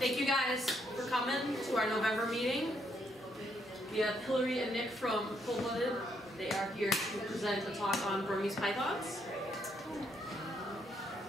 Thank you guys for coming to our November meeting. We have Hillary and Nick from Cold Blooded. They are here to present a talk on Burmese pythons.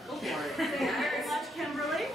Go for it. Thank you very much, Kimberly.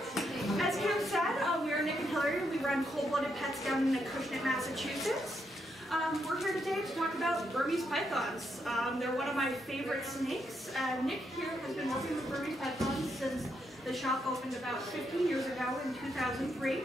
As Kim said, uh, we are Nick and Hillary. We run Cold Blooded Pets down in Acushnet, Massachusetts. Um, we're here today to talk about Burmese pythons. Um, they're one of my favorite snakes. Uh, Nick here has been working with Burmese pythons since the shop opened about 15 years ago in 2003.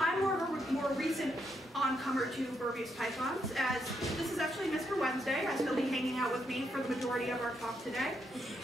I'm more of a more recent oncomer to Burmese pythons, as this is actually Mr. Wednesday, as he'll be hanging out with me for the majority of our talk today.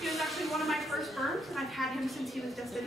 He was actually one of my first berms, and I've had him since he was just a.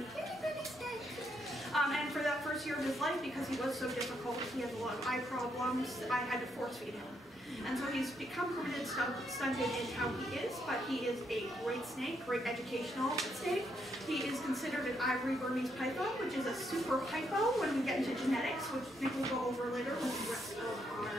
Um, and for that first year of his life, because he was so difficult, he had a lot of eye problems, I had to force feed him. And so he's become permanent stunted in how he is, but he is a great snake, great educational snake. He is considered an ivory Burmese python, which is a super hypo when we get into genetics, which I think we'll go over later with the rest of our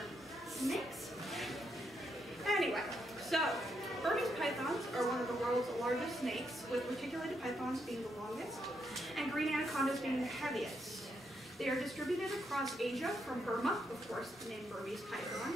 snakes. Anyway, so Burmese pythons are one of the world's largest snakes, with reticulated pythons being the longest, and green anacondas being the heaviest. They are distributed across Asia from Burma, of course, the name Burmese python,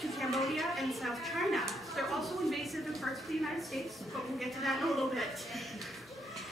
to Cambodia and South China. They're also invasive in parts of the United States, but we'll get to that in a little bit.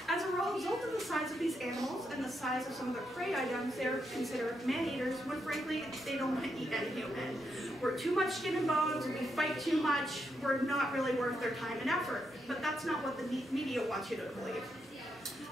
As a result of the size of these animals and the size of some of their prey items, they're considered man-eaters when frankly they don't want to eat any human. We're too much skin and bones, we fight too much, we're not really worth their time and effort. But that's not what the media wants you to believe.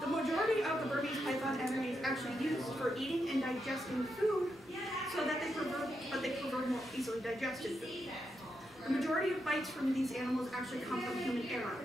The majority of the Burmese python energy is actually used for eating and digesting food so that they prefer, but they prefer more easily digested food. The majority of bites from these animals actually come from human error,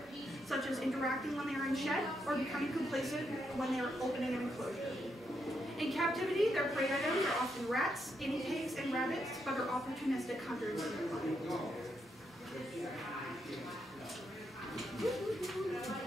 such as interacting when they are in shed or becoming complacent when they are opening an enclosure. In captivity, their prey items are often rats, guinea pigs, and rabbits, but are opportunistic hunters in their life.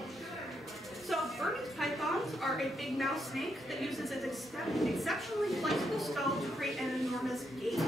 So Burmese pythons are a big mouth snake that uses its exceptionally flexible skull to create an enormous gate.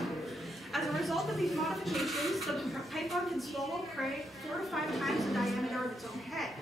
As a result of these modifications, the python can swallow prey four to five times the diameter of its own head.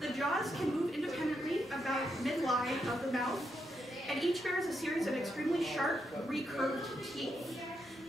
The jaws can move independently about mid-line of the mouth, and each bears a series of extremely sharp, recurved teeth.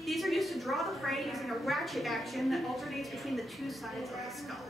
These are used to draw the prey using a ratchet action that alternates between the two sides of the skull.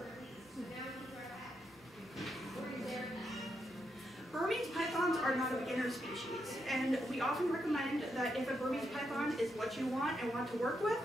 Are not a beginner species, and we often recommend that if a Burmese python is what you want and want to work with,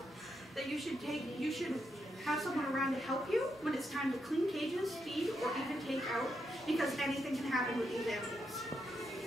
that you should take, you should have someone around to help you when it's time to clean cages, feed, or even take out, because anything can happen with these animals,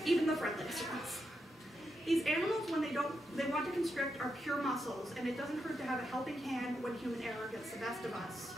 even the friendliest ones. These animals, when they don't, they want to constrict, are pure muscles, and it doesn't hurt to have a helping hand when human error gets the best of us.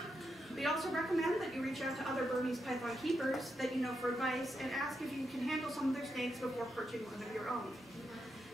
We also recommend that you reach out to other Burmese python keepers that you know for advice and ask if you can handle some of their snakes before purchasing one of your own.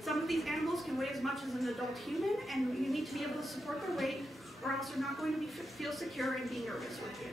Some of these animals can weigh as much as an adult human and you need to be able to support their weight or else they're not going to be, feel secure and be nervous with you.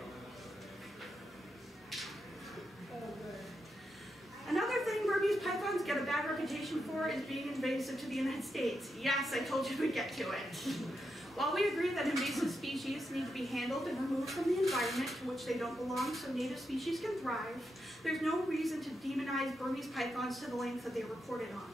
Another thing Burmese pythons get a bad reputation for is being invasive to the United States. Yes, I told you we'd get to it. While we agree that invasive species need to be handled and removed from the environment to which they don't belong so native species can thrive, there's no reason to demonize Burmese pythons to the length that they are reported on.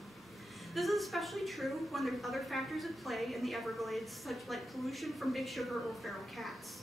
This is especially true when there's other factors at play in the Everglades, such like pollution from big sugar or feral cats.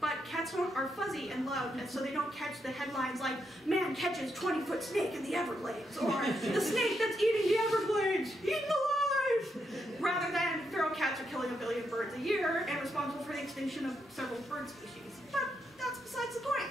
But cats are fuzzy and loud, and so they don't catch the headlines like, man catches 20-foot snake in the Everglades, or the snake that's eating the Everglades, eaten alive! Rather than feral cats are killing a billion birds a year and responsible for the extinction of several bird species. But that's besides the point.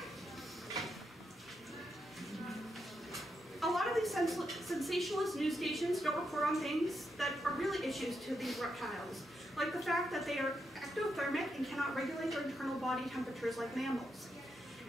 A lot of these sens sensationalist news stations don't report on things that are really issues to these reptiles, like the fact that they are ectothermic and cannot regulate their internal body temperatures like mammals.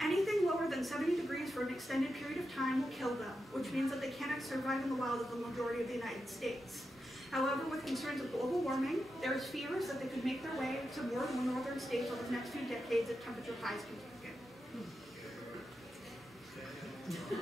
Anything lower than 70 degrees for an extended period of time will kill them, which means that they cannot survive in the wild of the majority of the United States. However, with concerns of global warming, there is fears that they could make their way to more northern states over the next few decades if temperature highs continue.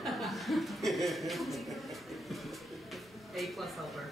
A plus helper.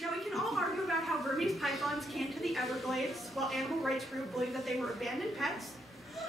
now we can all argue about how Burmese pythons came to the Everglades, while animal rights groups believe that they were abandoned pets,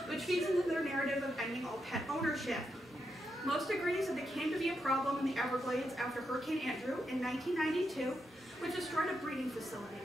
which feeds into their narrative of ending all pet ownership. Most agrees that they came to be a problem in the Everglades after Hurricane Andrew in 1992, which destroyed a breeding facility.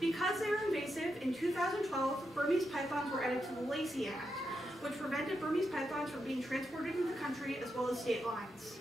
Because they are invasive, in 2012, Burmese pythons were added to the Lacey Act, which prevented Burmese pythons from being transported into the country as well as state lines.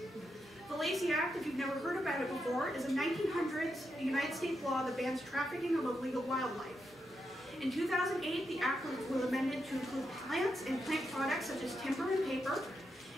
The Lacey Act, if you've never heard about it before, is a 1900s United States law that bans trafficking of illegal wildlife. In 2008, the act was- was amended to include plants and plant products such as timber and paper.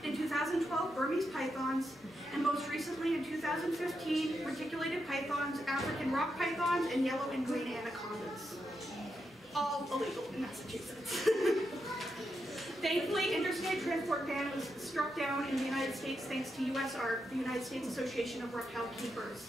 In 2012, Burmese pythons, and most recently in 2015, reticulated pythons, African rock pythons, and yellow and green anacondas. All illegal in Massachusetts. Thankfully, interstate transport ban was struck down in the United States thanks to USARK, the United States Association of Reptile Keepers.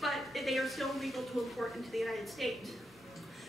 But they are still legal to import into the United States.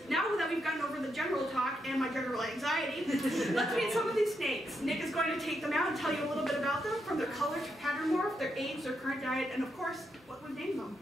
Now that we've gotten over the general talk and my general anxiety, let's meet some of these snakes. Nick is going to take them out and tell you a little bit about them, from their color to pattern morph, their age, their current diet, and of course, what we've named them.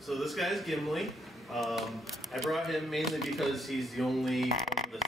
So this guy is Gimli. Um, I brought him mainly because he's the only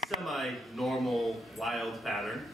semi-normal wild pattern.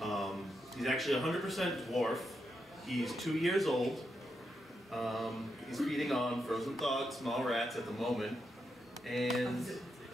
Um, he's actually 100% dwarf. He's two years old. Um, he's feeding on frozen thawed small rats at the moment. And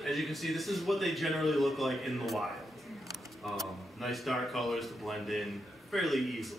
as you can see, this is what they generally look like in the wild. Um, nice dark colors to blend in fairly easily.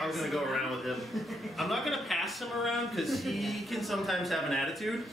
I was gonna go around with him. I'm not gonna pass him around because he can sometimes have an attitude.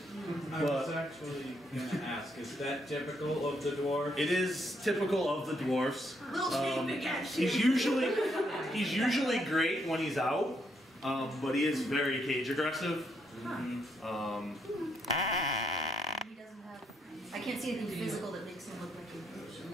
I was actually gonna ask, is that typical of the dwarf? It is typical of the dwarfs. Little snake, Um, big ass He's usually he's usually great when he's out, um, but he is very cage aggressive. Um, He doesn't have. I can't see anything physical that makes him look like a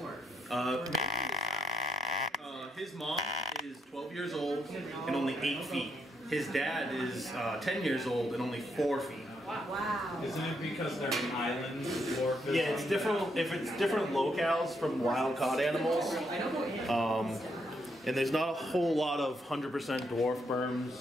dwarf. uh, uh, his mom is 12 years old and only 8 feet. His dad is uh, 10 years old and only 4 feet. Wow. Isn't it because they're an island dwarf? Yeah, it's different. If it's different locales from wild caught animals, um, and there's not a whole lot of 100% dwarf berms,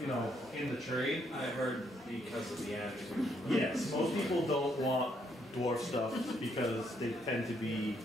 you know, in the trade. that? I heard because of the attitude. Yes, most people don't want dwarf stuff because they tend to be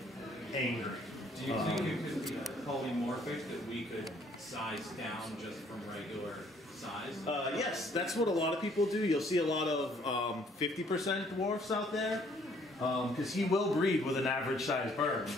angry. Do you think it could be polymorphic, that we could size down just from regular size? Uh, yes, that's what a lot of people do. You'll see a lot of um, 50% dwarfs out there because he will breed with an average size berm.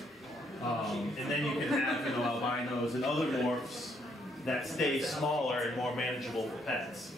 Um, and then you can have, you know, albinos and other dwarfs that stay smaller and more manageable for pets.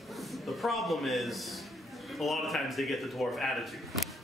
The problem is, a lot of times they get the dwarf attitude.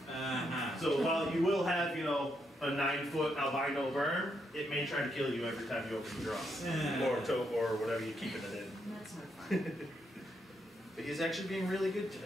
Uh-huh. So while you will have, you know, a nine foot albino berm, it may try to kill you every time you open the draw. Or to, or whatever you're keeping it in. That's not fun. But he's actually being really good today.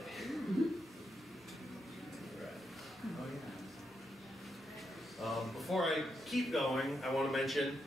Oh Um, before I keep going, I want to mention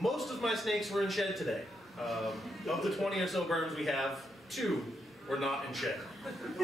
most of my snakes were in shed today. Um, of the 20 or so berms we have, two were not in shed.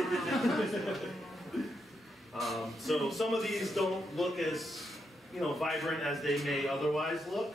um, so some of these don't look as you know vibrant as they may otherwise look.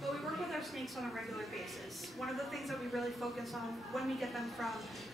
But we work with our snakes on a regular basis. One of the things that we really focus on when we get them from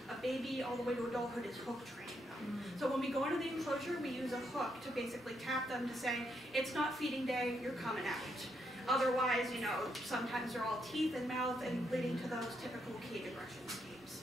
a baby all the way to adulthood is hook training them. Mm-hmm. So when we go into the enclosure, we use a hook to basically tap them to say, it's not feeding day, you're coming out. Otherwise, you know, sometimes they're all teeth and mouth and leading to those typical cage aggression schemes.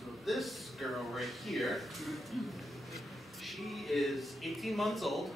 So this girl right here, she is 18 months old.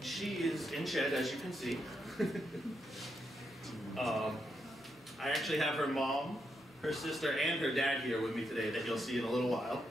She is in shed, as you can see. um, I actually have her mom, her sister, and her dad here with me today that you'll see in a little while.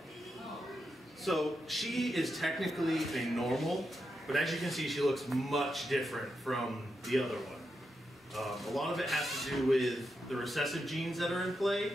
So she is technically a normal, but as you can see, she looks much different from the other one. Um, a lot of it has to do with the recessive genes that are in play.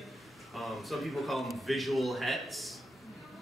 Um, some people call them visual hets.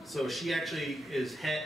So she actually is het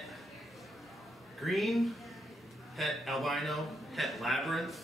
green, het albino, het labyrinth,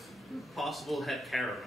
possible het caramel.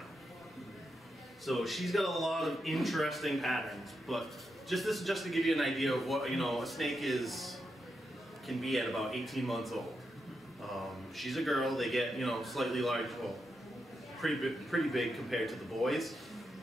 So she's got a lot of interesting patterns, but just this is just to give you an idea of what you know a snake is can be at about 18 months old. Um, she's a girl. They get you know slightly large, well, pretty pretty big compared to the boys,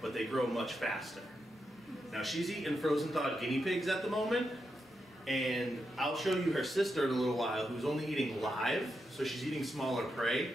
but they grow much faster. Now she's eating frozen thawed guinea pigs at the moment, and I'll show you her sister in a little while, who's only eating live, so she's eating smaller prey,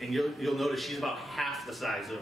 and you'll you'll notice she's about half the size of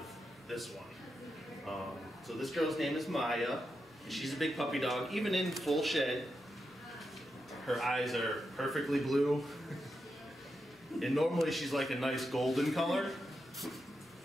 this one. Um, so this girl's name is Maya, and she's a big puppy dog. Even in full shed, her eyes are perfectly blue. And normally she's like a nice golden color,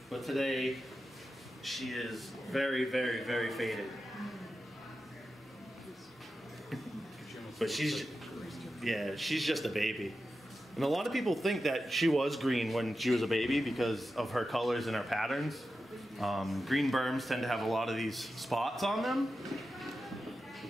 but today she is very, very, very faded. But she's, yeah, she's just a baby. And a lot of people think that she was green when she was a baby because of her colors and her patterns. Um, green berms tend to have a lot of these spots on them.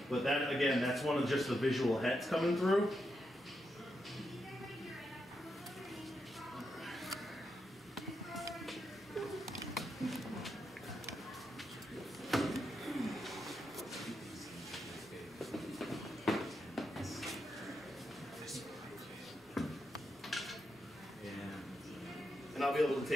But that, again, that's one of just the visual hets coming through.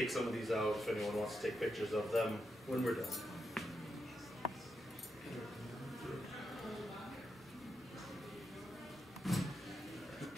Take some of these out if anyone wants to take pictures of them when we're done.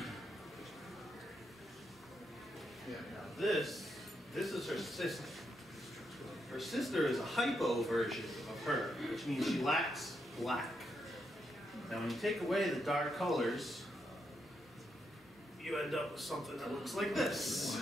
Now this, this is her sister. Her sister is a hypo version of her, which means she lacks black. Now when you take away the dark colors, you end up with something that looks like this.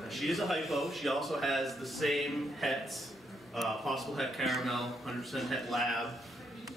Now, She is a hypo. She also has the same hets, uh, possible het caramel, 100% het lab,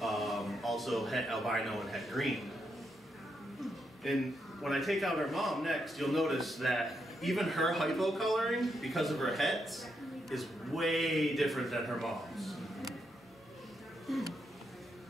um, also het albino and het green. And when I take out her mom next, you'll notice that even her hypo coloring, because of her hets, is way different than her mom's.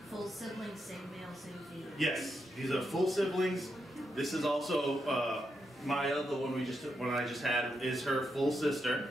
Full siblings, same male, same female. Yes, these are full siblings. This is also uh, Maya, the one we just one I just had, is her full sister.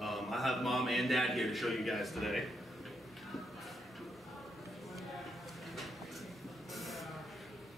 Um, I have mom and dad here to show you guys today.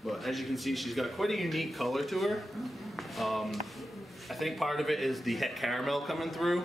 But as you can see, she's got quite a unique color to her. Um, I think part of it is the het caramel coming through.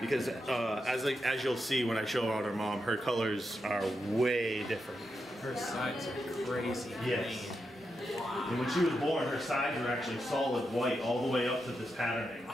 Because uh, as, like, as you'll see when I show out her mom, her colors are way different. Her sides are crazy Yes. clean. And when she was born, her sides were actually solid white all the way up to this patterning.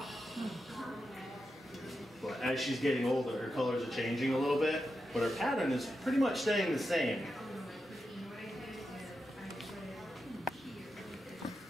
But as she's getting older, her colors are changing a little bit, but her pattern is pretty much staying the same.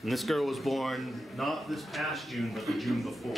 And this girl was born not this past June, but the June before.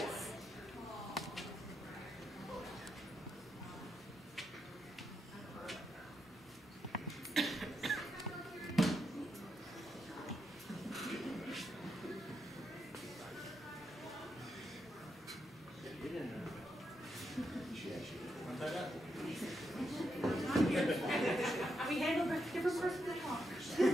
We handle different persons at talk.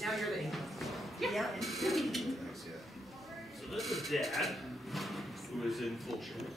Now you're the. Yep. So this is Dad, who is in full shape.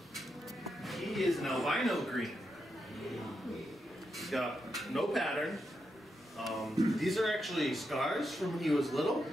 He albino green. He's got no pattern. Um, these are actually scars from when he was little.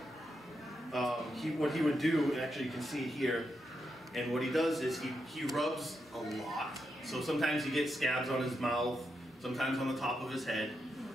Um, he, what he would do, actually you can see here, and what he does is he, he rubs a lot. So sometimes he gets scabs on his mouth, sometimes on the top of his head.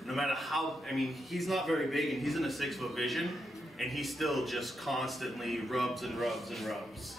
No matter how, I mean, he's not very big and he's in a six foot vision, and he still just constantly rubs and rubs and rubs.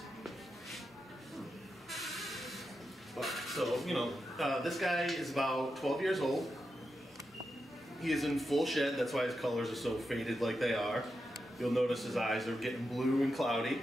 But, so, you know, uh, this guy is about 12 years old. He is in full shed, that's why his colors are so faded like they are. You'll notice his eyes are getting blue and cloudy.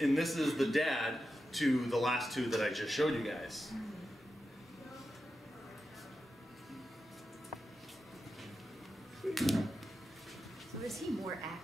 And this is the dad to the last two that I just showed you guys. So is he more active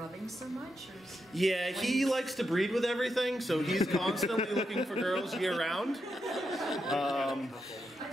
rubbing so much, or is Yeah, he likes to breed with everything, so he's constantly looking for girls year round. Um,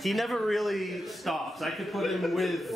he never really stops. I could put him with.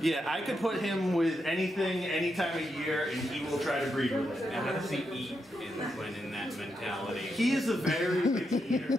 Yeah, I could put him with anything, any time of year, and he will try to breed with it. And how does he eat in, when in that mentality? He is a very picky eater,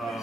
um,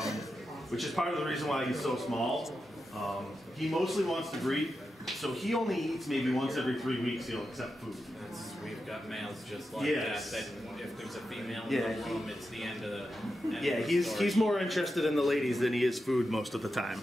which is part of the reason why he's so small. Um, he mostly wants to breed, so he only eats maybe once every three weeks. He'll accept food. males. We've got males just like Yes. that. That if there's a female in Yeah, the he- room, it's the end of the. End Yeah, of the he's story. he's more interested in the ladies than he is food most of the time.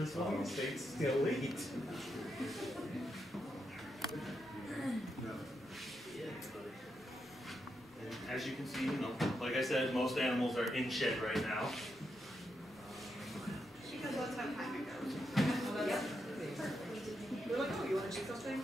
As long as they still eat. As you can see, you know, like I said, most animals are in shed right now. Because that's how timing goes. We're like, oh, you wanna do something?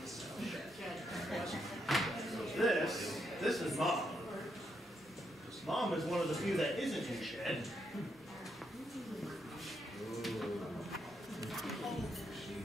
This, this is mom. Mom is one of the few that isn't in shed.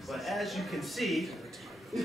But as you can see,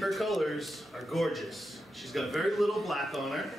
her colors are gorgeous. She's got very little black on her.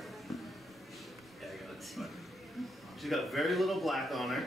She's got very little black on her.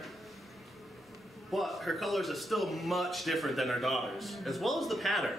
But her colors are still much different than her daughter's, as well as the pattern.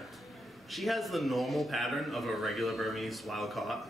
She has the normal pattern of a regular Burmese wild caught,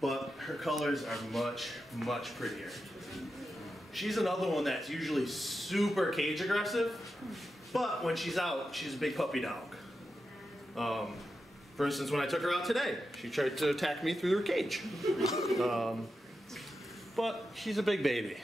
but her colors are much, much prettier. She's another one that's usually super cage aggressive, but when she's out, she's a big puppy dog. Um, for instance, when I took her out today, she tried to attack me through her cage. Um, but she's a big baby.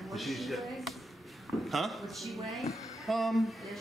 And what's She's she got- weigh? Huh? What's she weigh? Um, Ish.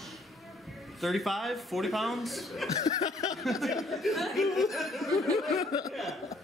35, 40 pounds?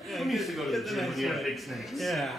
Yeah, Who needs to go to the gym when you have big snakes? Yeah.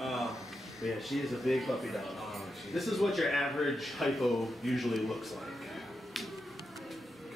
Uh, But yeah, she is a big puppy dog. oh, she's- This is what your average hypo usually looks like.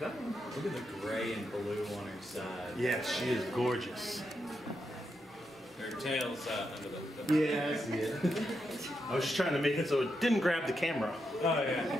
Okay. Look at the gray and blue on her side. Yes, she is gorgeous. Her tail's uh, under the. the Yeah, I see it. I was just trying to make it so it didn't grab the camera. Oh yeah.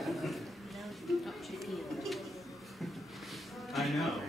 I know.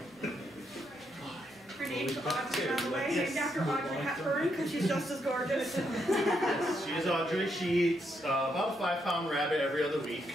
Her name's Audrey, by the way, named after Audrey Hepburn, because she's just as gorgeous. Yes, she is Audrey. She eats uh, about a five pound rabbit every other week.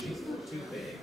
She's a little too big.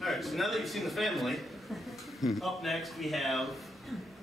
All right, so now that you've seen the family, up next we have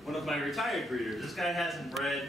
one of my retired breeders. This guy hasn't bred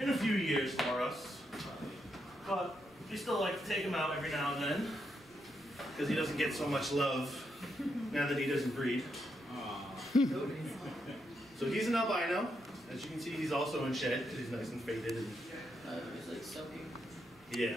in a few years for us, but we still like to take him out every now and then because he doesn't get so much love now that he doesn't breed. So he's an albino. As you can see, he's also in shed because he's nice and faded. And, yeah.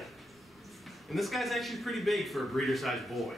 And this guy's actually pretty big for a breeder-sized boy.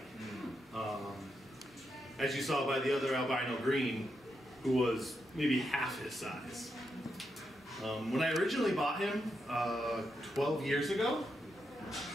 Um, as you saw by the other albino green, who was maybe half his size. Um, when I originally bought him uh, 12 years ago,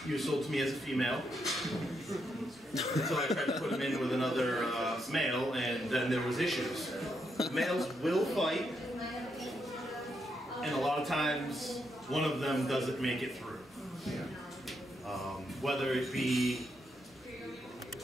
he was sold to me as a female. So I tried to put him in with another uh, male, and then there was issues. Males will fight, and a lot of times one of them doesn't make it through. Um, whether it be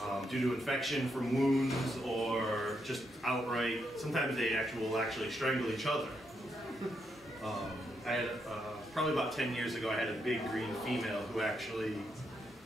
um, due to infection from wounds or just outright. Sometimes they actually will actually strangle each other. Um, I had uh, probably about 10 years ago. I had a big green female who actually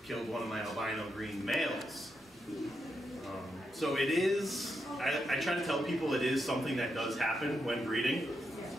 killed one of my albino green males. Um, so it is. I, I try to tell people it is something that does happen when breeding.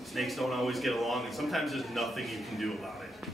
Snakes don't always get along, and sometimes there's nothing you can do about it.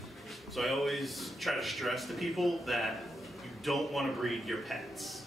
So I always try to stress to people that you don't want to breed your pets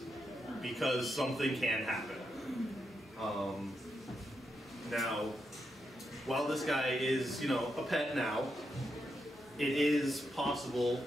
because something can happen. Um, now, while this guy is, you know, a pet now, it is possible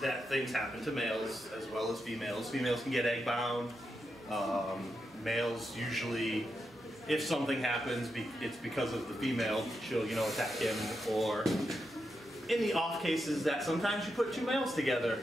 that things happen to males as well as females. Females can get egg bound. Um, males usually, if something happens, be, it's because of the female. She'll, you know, attack him or in the off cases that sometimes you put two males together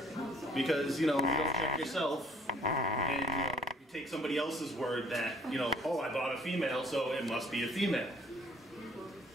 because you know you don't check yourself and you, know, you take somebody else's word that you know oh I bought a female so it must be a female.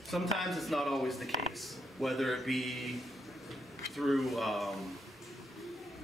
Sometimes it's not always the case, whether it be through um,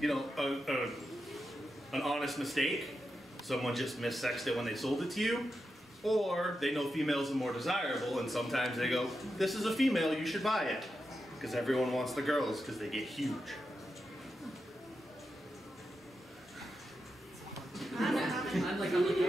you know a, a, an honest mistake. someone just missexed it when they sold it to you, or they know females are more desirable, and sometimes they go, "This is a female, you should buy it," because everyone wants the girls because they get huge. I'm like, I'm looking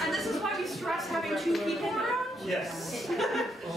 And this is why we stress having two people around? Yes.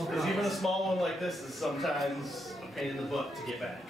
Because even a small one like this is sometimes a pain in the butt to get back.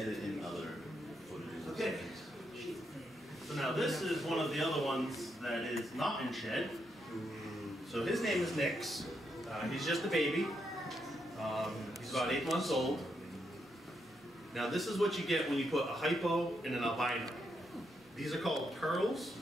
Edit in other footage. Okay. So now this is one of the other ones that is not in shed. So his name is Nix. Uh, he's just a baby. Um, he's about eight months old. Now this is what you get when you put a hypo and an albino. These are called pearls.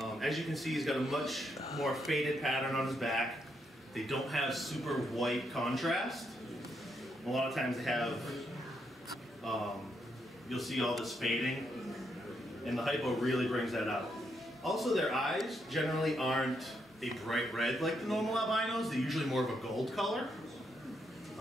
Um, as you can see, he's got a much more faded pattern on his back. They don't have super white contrast. A lot of times they have um, you'll see all this fading, and the hypo really brings that out. Also, their eyes generally aren't a bright red like the normal albinos. They're usually more of a gold color.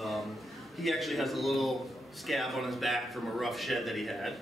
Um, he actually has a little scab on his back from a rough shed that he had.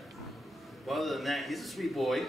But other than that, he's a sweet boy.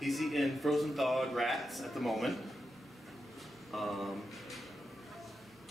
He's eating frozen thawed rats at the moment. Um,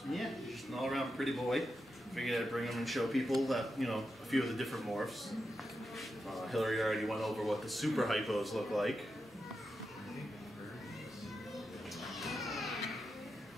yeah, just an all-around pretty boy. Figured I'd bring him and show people that, you know, a few of the different morphs. Uh, Hillary already went over what the super hypos look like.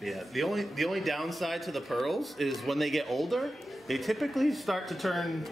Yeah, the only the only downside to the pearls is when they get older, they typically start to turn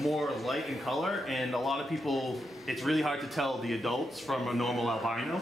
more light in color, and a lot of people, it's really hard to tell the adults from a normal albino.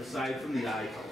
Aside from the eye color.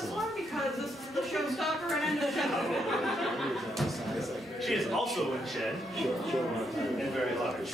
This one because this is the showstopper and end of show. She is also in shed and very large.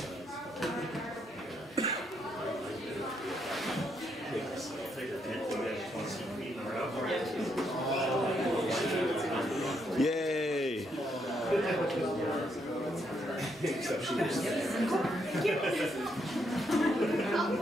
Yay!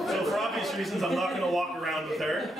So for obvious reasons, I'm not gonna walk around with her.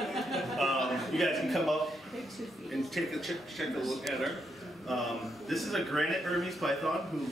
Um, you guys can come up and take a check, check a look at her. Um, this is a granite Burmese python who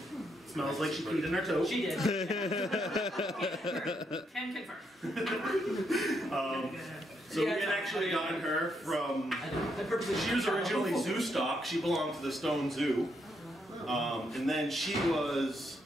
smells like she peed in her toe. She did. Can confirm. Um, so we had actually gotten her from. She was originally zoo stock. She belonged to the Stone Zoo, um, and then she was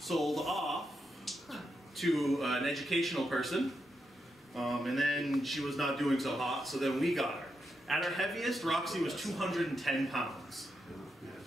sold off to an educational person, um, and then she was not doing so hot. So then we got her. At her heaviest, Roxy was 210 pounds.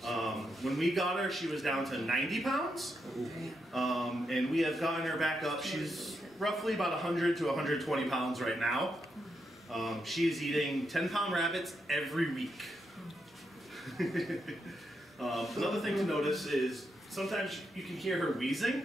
Um, when we got her, she was down to 90 pounds, um, and we have gotten her back up. She's roughly about 100 to 120 pounds right now. Um, she is eating 10 pound rabbits every week. um, another thing to notice is sometimes you can hear her wheezing.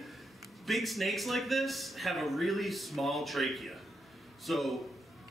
Big snakes like this have a really small trachea. So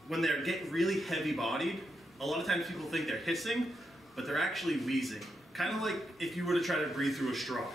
when they're get really heavy bodied, a lot of times people think they're hissing, but they're actually wheezing. Kind of like if you were to try to breathe through a straw.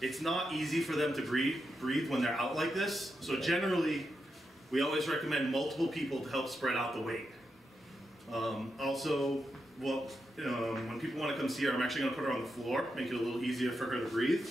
It's not easy for them to breathe, breathe when they're out like this. So generally, we always recommend multiple people to help spread out the weight. Um, also, well, um, when people want to come see her, I'm actually going to put her on the floor, make it a little easier for her to breathe.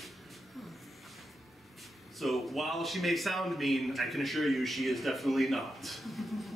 So while she may sound mean, I can assure you she is definitely not.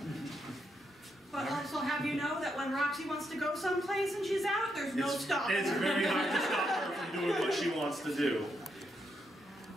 But also have you know that when Roxy wants to go someplace and she's out, there's no it's, stopping it's very hard to stop her from doing what she wants to do.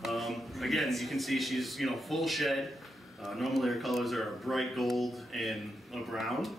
Um, again, you can see she's, you know, full shed. Uh, normally her colors are a bright gold and a brown.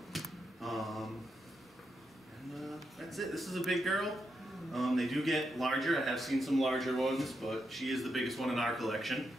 Um, and uh, that's it. This is a big girl. Um, they do get larger. I have seen some larger ones, but she is the biggest one in our collection.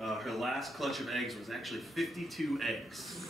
Uh, her last clutch of eggs was actually 52 eggs.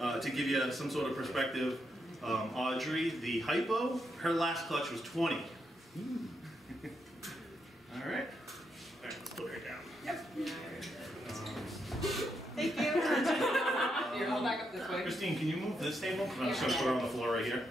uh, to give you some sort of perspective, um, Audrey, the hypo, her last clutch was 20. All right. All right, let's put her down. Yep. Um, Thank you. Here, I'll back up this way. Christine, can you move this table? I'm just gonna put her on the floor right here.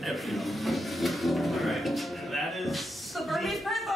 There we go. All right, that is The Burmese python.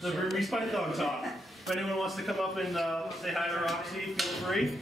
The Burmese python talk. If anyone wants to come up and uh, say hi to Roxy, feel free.